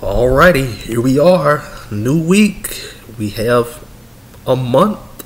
Alrighty, here we are. New week. We have a month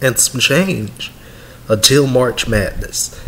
and some change until March Madness.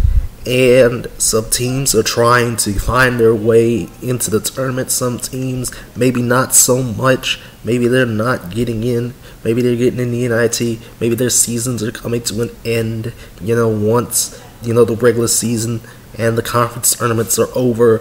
And some teams are trying to find their way into the tournament. Some teams, maybe not so much. Maybe they're not getting in. Maybe they're getting in the NIT. Maybe their seasons are coming to an end. You know, once, you know, the regular season and the conference tournaments are over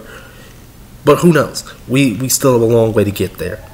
but who knows? We we still have a long way to get there.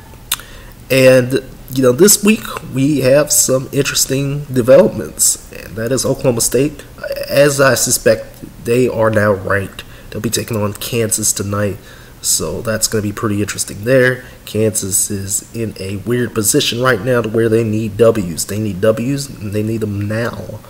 And you know, this week we have some interesting developments, and that is Oklahoma State. As I suspect, they are now ranked. They'll be taking on Kansas tonight, so that's going to be pretty interesting there. Kansas is in a weird position right now to where they need W's. They need W's, and they need them now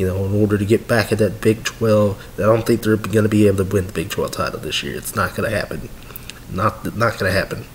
you know, in order to get back at that Big 12. I don't think they're going to be able to win the Big 12 title this year. It's not going to happen. Not not going to happen.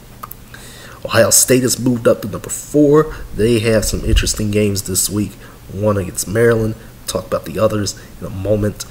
Ohio State has moved up to number four. They have some interesting games this week. One against Maryland. talk about the others in a moment.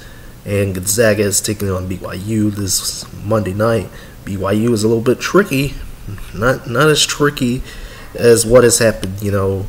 And Gonzaga is taking on BYU this Monday night. BYU is a little bit tricky. Not not as tricky as what has happened, you know,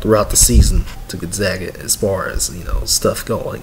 throughout the season to Gonzaga as far as you know stuff going,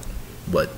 but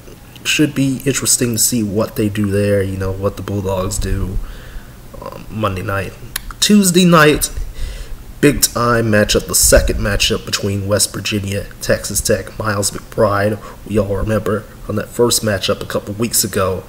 should be interesting to see what they do there. You know what the Bulldogs do um, Monday night, Tuesday night. Big time matchup, the second matchup between West Virginia, Texas Tech, Miles McBride. We all remember on that first matchup a couple weeks ago.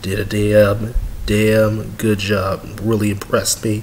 Did a damn, damn good job. Really impressed me.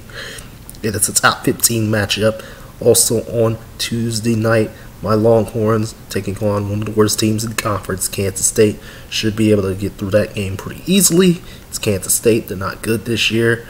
And it's a top 15 matchup. Also on Tuesday night, my Longhorns taking on one of the worst teams in the conference, Kansas State, should be able to get through that game pretty easily. It's Kansas State, they're not good this year.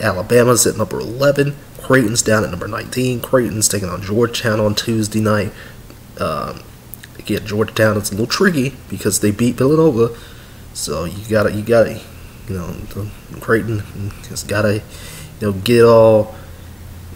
Alabama's at number 11. Creighton's down at number 19. Creighton's taking on Georgetown on Tuesday night. Um, again, Georgetown is a little tricky because they beat Villanova, so you gotta, you gotta, you know, Creighton has gotta, you know, get it all,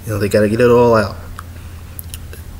you know, they gotta get it all out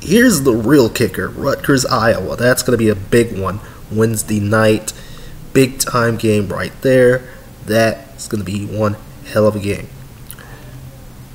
here's the real kicker Rutgers, Iowa. That's going to be a big one Wednesday night. Big time game right there. That's going to be one hell of a game.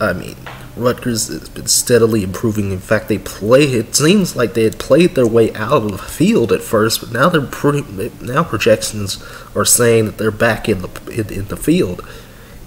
I mean, Rutgers has been steadily improving. In fact, they play. It seems like they had played their way out of the field at first, but now they're pretty. Now projections are saying that they're back in the in, in the field,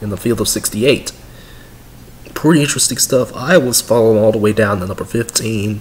in the field of 68. Pretty interesting stuff. Iowa's falling all the way down to number 15.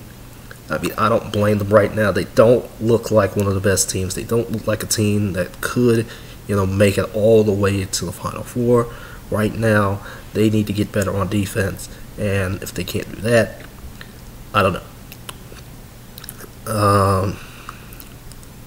I mean, I don't blame them right now. They don't look like one of the best teams. They don't look like a team that could, you know, make it all the way to the Final Four. Right now, they need to get better on defense, and if they can't do that, I don't know. Um,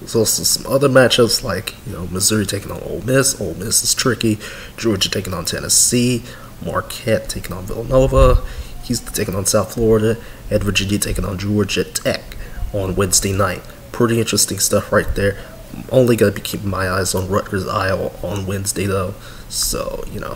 there's also some other matchups like you know Missouri taking on Ole Miss. Ole Miss is tricky. Georgia taking on Tennessee. Marquette taking on Villanova. He's taking on South Florida, and Virginia taking on Georgia Tech on Wednesday night. Pretty interesting stuff right there. I'm only going to be keeping my eyes on Rutgers, Iowa on Wednesday, though. So, you know.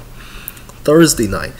Thursday night.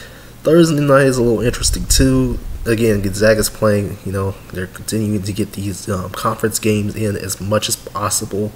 Thursday night is a little interesting, too. Again, Gonzaga's playing, you know, they're continuing to get these um, conference games in as much as possible.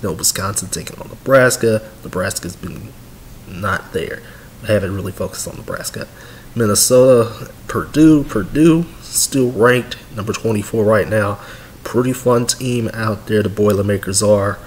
You know, Wisconsin taking on Nebraska. Nebraska's been not there. Haven't really focused on Nebraska. Minnesota, Purdue, Purdue still ranked number 24 right now. Pretty fun team out there, the Boilermakers are.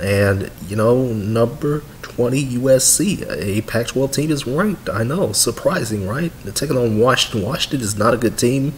And, you know, number 20 USC, a Pac 12 team is ranked. I know, surprising, right? They're taking on Washington. Washington is not a good team.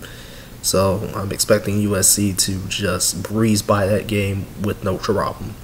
So I'm expecting USC to just breeze by that game with no problem.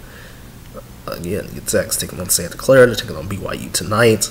Again, Gonzaga's taking on Santa Clara. They're taking on BYU tonight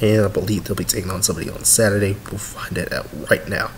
and I believe they'll be taking on somebody on Saturday. We'll find that out right now.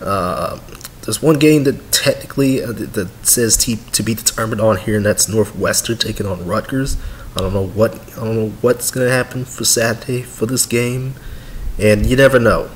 Uh, there's one game that technically uh, that says t- to be determined on here, and that's Northwestern taking on Rutgers. I don't know what I don't know what's gonna happen for Saturday for this game, and you never know.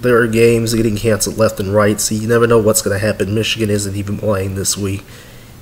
There are games getting canceled left and right, so you never know what's gonna happen. Michigan isn't even playing this week,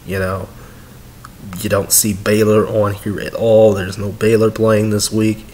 you know. You don't see Baylor on here at all. There's no Baylor playing this week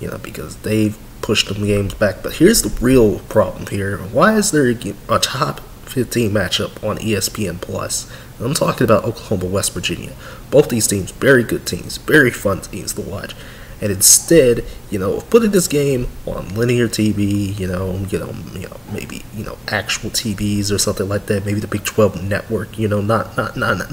you know, because they've pushed them games back. But here's the real problem here: why is there a top 15 matchup on ESPN Plus? I'm talking about Oklahoma, West Virginia. Both these teams, very good teams, very fun teams to watch. And instead, you know, putting this game on linear TV, you know, you know, you know, maybe you know, actual TVs or something like that, maybe the Big 12 network, you know, not not not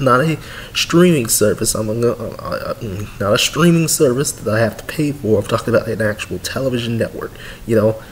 not a streaming service. I'm gonna, uh, uh, mm, not a streaming service that I have to pay for. I'm talking about an actual television network, you know.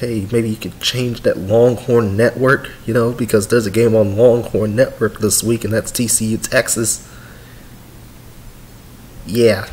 Hey, maybe you could change that Longhorn Network, you know, because there's a game on Longhorn Network this week, and that's TCU Texas. Yeah,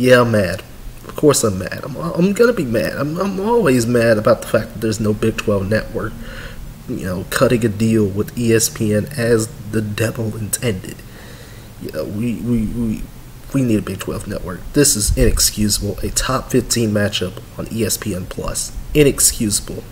yeah, I'm mad. Of course I'm mad. I'm, I'm gonna be mad. I'm, I'm always mad about the fact that there's no Big 12 network, you know, cutting a deal with ESPN as the devil intended. You know, we, we, we, we need a Big 12 network. This is inexcusable. A top 15 matchup on ESPN Plus. Inexcusable.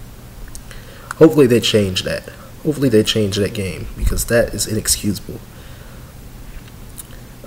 Hopefully they change that. Hopefully they change that game because that is inexcusable.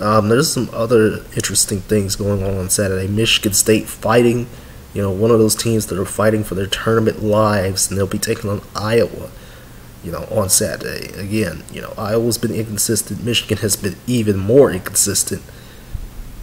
Um, there's some other interesting things going on on Saturday. Michigan State fighting, you know, one of those teams that are fighting for their tournament lives, and they'll be taking on Iowa, you know, on Saturday. Again, you know, Iowa's been inconsistent. Michigan has been even more inconsistent.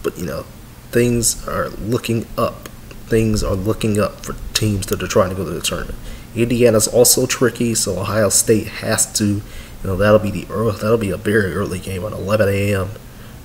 But, you know, things are looking up. Things are looking up for teams that are trying to go to the tournament. Indiana's also tricky, so Ohio State has to, you know, that'll be the early, that'll be a very early game at 11 a.m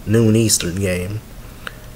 noon Eastern game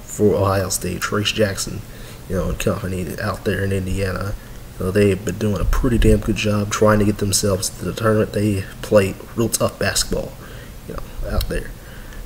for Ohio State. Trayce Jackson, you know, and company out there in Indiana. You know, they've been doing a pretty damn good job trying to get themselves to the tournament. They play real tough basketball, you know, out there.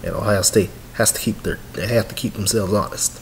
And Ohio State has to keep their they have to keep themselves honest.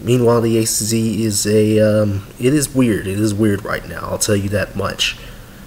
Meanwhile, the ACC is a um, it is weird. It is weird right now. I'll tell you that much.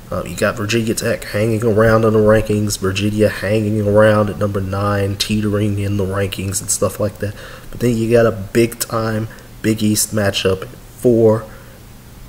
Uh, you got Virginia Tech hanging around in the rankings, Virginia hanging around at number nine, teetering in the rankings and stuff like that. But then you got a big time Big East matchup four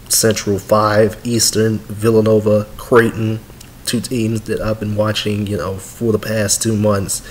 Central, five Eastern, Villanova, Creighton, two teams that I've been watching, you know, for the past two months.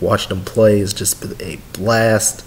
Watching them play has just been a blast.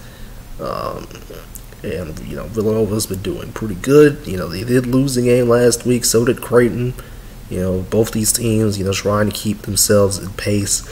Um, and you know Villanova's been doing pretty good. You know they did lose the game last week, so did Creighton. You know, both these teams, you know, trying to keep themselves in pace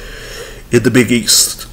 in the Big East.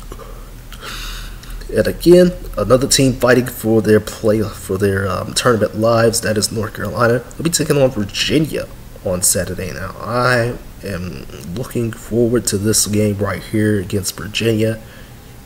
And again, another team fighting for their play for their um, tournament lives. That is North Carolina. They'll be taking on Virginia on Saturday. Now, I am looking forward to this game right here against Virginia.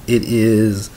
It is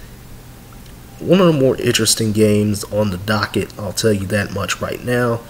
one of the more interesting games on the docket. I'll tell you that much right now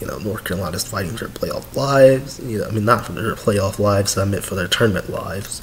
you know, North Carolina's fighting for playoff lives. You know, I mean, not for their playoff lives. I meant for their tournament lives.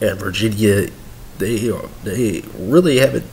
And Virginia, they are they really haven't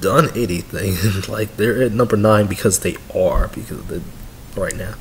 done anything. like they're at number nine because they are because the right now.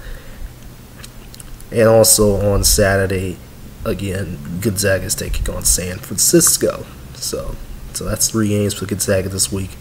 And also on Saturday, again, Gonzaga is taking on San Francisco. So, so that's three games for Gonzaga this week.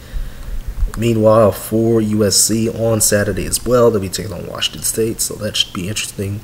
Meanwhile, for USC on Saturday as well, they'll be taking on Washington State, so that should be interesting.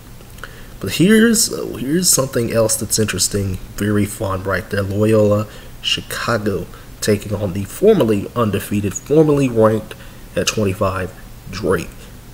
But here's uh, here's something else that's interesting, very fun right there. Loyola Chicago taking on the formerly undefeated, formerly ranked at 25 Drake.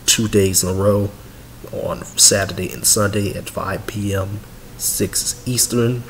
Two days in a row on Saturday and Sunday at 5 p.m. 6 Eastern.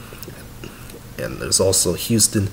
And there's also Houston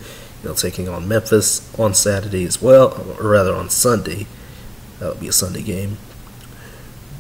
know, taking on Memphis on Saturday as well, or rather on Sunday. That would be a Sunday game.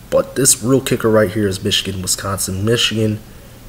But this real kicker right here is Michigan, Wisconsin. Michigan,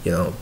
you know,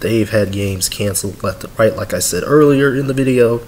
they've had games canceled left and right, like I said earlier in the video.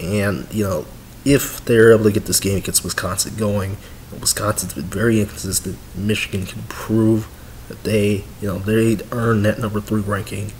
And, you know, if they're able to get this game against Wisconsin going, Wisconsin's been very inconsistent. Michigan can prove that they, you know, they earned that number three ranking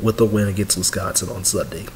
with the win against Wisconsin on Sunday.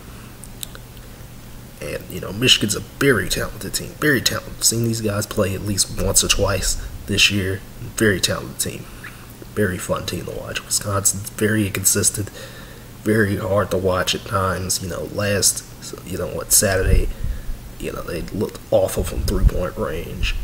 And, you know, Michigan's a very talented team. Very talented. Seen these guys play at least once or twice this year. Very talented team. Very fun team to watch. Wisconsin's very inconsistent. Very hard to watch at times. You know, last, you know, what, Saturday, you know, they looked awful from three point range.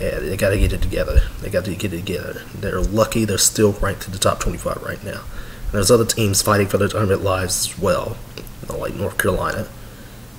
And they got to get it together. They got to get it together. They're lucky they're still ranked in the top 25 right now. And there's other teams fighting for their tournament lives as well, you know, like North Carolina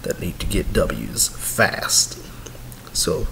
that need to get W's fast. So,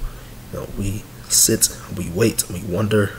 you know, we sit, we wait, we wonder,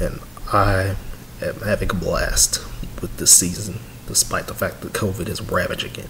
and I am having a blast with this season, despite the fact that COVID is ravaging it.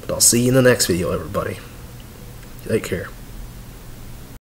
But I'll see you in the next video, everybody. Take care.